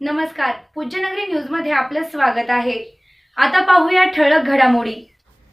नमस्कार. पूज्यनगरी न्यूजमध्ये आपलं स्वागत आहे. आता पाहूया ठळक घडामोडी.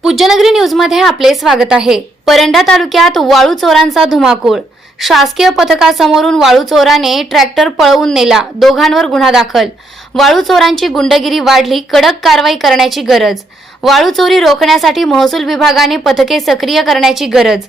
पूज्यनगरी न्यूजमध्ये आपले स्वागत आहे. परंडा तालुक्यात वाळू चोरांचा धुमाकूळ. शासकीय पथकासमोरून वाळू चोराने ट्रॅक्टर पळवून नेला. दोघांवर गुन्हा दाखल. वाळू चोरांची गुंडगिरी वाढली. कडक कारवाई करण्याची गरज. वाळू चोरी रोखण्यासाठी महसूल विभागाने पथके सक्रिय करण्याची गरज.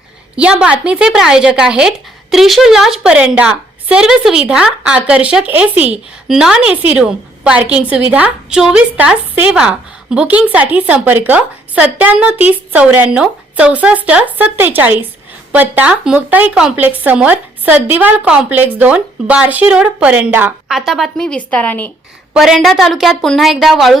या बातमीचे प्रायोजक आहेत त्रिशूल लॉज परंडा. सर्व सुविधा आकर्षक AC non AC room parking सुविधा चोवीस तास सेवा. बुकिंगसाठी संपर्क सत्त्याण्णव तीस चौऱ्याण्णव चौसष्ट सत्तेचाळीस. पत्ता मुक्ताई कॉम्प्लेक्स समोर सद्दिवाल कॉम्प्लेक्स दोन बार्शी रोड परंडा. आता बातमी विस्ताराने. परंडा तालुक्यात पुन्हा एकदा वाळू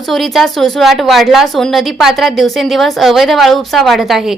चोरीचा सुळसुळाट वाढला असून नदीपात्रात दिवसेंदिवस अवैध वाळू उपसा वाढत आहे.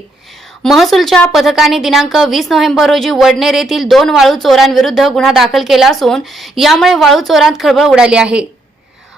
महसूलच्या पथकाने दिनांक वीस नोव्हेंबर रोजी वडनेर येथील दोन वाळू चोरांविरुद्ध गुन्हा दाखल केला असून यामुळे वाळू चोरांत खळबळ उडाली आहे.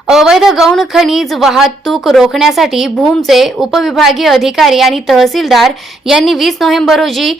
अवैध गौण खनिज वाहतूक रोखण्यासाठी भूमचे उपविभागीय अधिकारी आणि तहसीलदार यांनी वीस नोव्हेंबर रोजी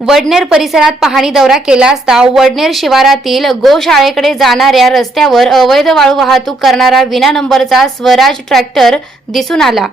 वडनेर परिसरात पाहणी दौरा केला असता वडनेर शिवारातील गोशाळेकडे जाणाऱ्या रस्त्यावर अवैध वाळू वाहतूक करणारा विना नंबरचा स्वराज ट्रॅक्टर दिसून आला.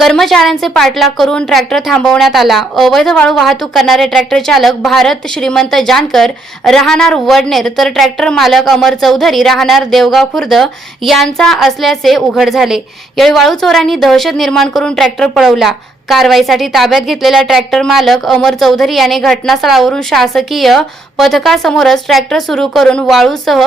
कर्मचाऱ्यांचे पाठलाग करून ट्रॅक्टर थांबवण्यात आला. अवैध वाळू वाहतूक करणारे ट्रॅक्टर चालक भारत श्रीमंत जानकर राहणार वडनेर तर ट्रॅक्टर मालक अमर चौधरी राहणार देवगाव खुर्द यांचा असल्याचे उघड झाले. यावेळी वाळू चोरांनी दहशत निर्माण करून ट्रॅक्टर पळवला. कारवाईसाठी ताब्यात घेतलेला ट्रॅक्टर मालक अमर चौधरी याने घटनास्थळावरून शासकीय पथकासमोरच ट्रॅक्टर सुरू करून वाळूसह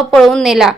पळवून नेला.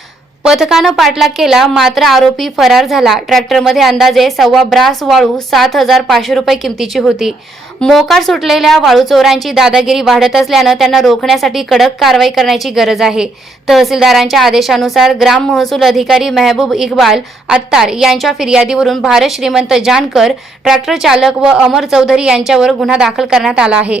पथकानं पाठलाग केला मात्र आरोपी फरार झाला. ट्रॅक्टरमध्ये अंदाजे सव्वा ब्रास वाळू सात हजार पाचशे रुपये किमतीची होती. मोकार सुटलेल्या वाळू चोरांची दादागिरी वाढत असल्यानं त्यांना रोखण्यासाठी कडक कारवाई करण्याची गरज आहे. तहसीलदारांच्या आदेशानुसार ग्राम महसूल अधिकारी मेहबूब इक्बाल अत्तार यांच्या फिर्यादीवरून भारत श्रीमंत जानकर ट्रॅक्टर चालक व अमर चौधरी यांच्यावर गुन्हा दाखल करण्यात आला आहे.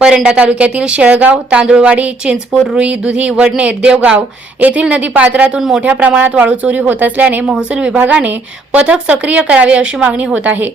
परंडा तालुक्यातील शेळगाव तांदुळवाडी चिंचपूर रुई दुधी वडनेर देवगाव येथील नदीपात्रातून मोठ्या प्रमाणात वाळू चोरी होत असल्याने महसूल विभागाने पथक सक्रिय करावे अशी मागणी होत आहे.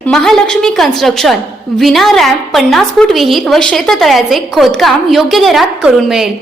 महालक्ष्मी कन्स्ट्रक्शन विना रॅम्प पन्नास फूट विहीर व शेततळ्याचे खोदकाम योग्य दरात करून मिळेल.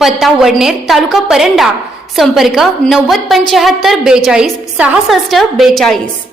पत्ता वडनेर तालुका परंडा. संपर्क नव्वद पंच्याहत्तर बेचाळीस सहासष्ट बेचाळीस.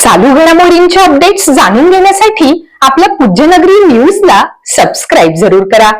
चालू घडामोडींच्या अपडेट्स जाणून घेण्यासाठी आपल्या पूज्यनगरी न्यूजला सबस्क्राईब जरूर करा.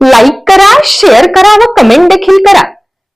लाईक करा शेअर करा व कमेंट देखील करा.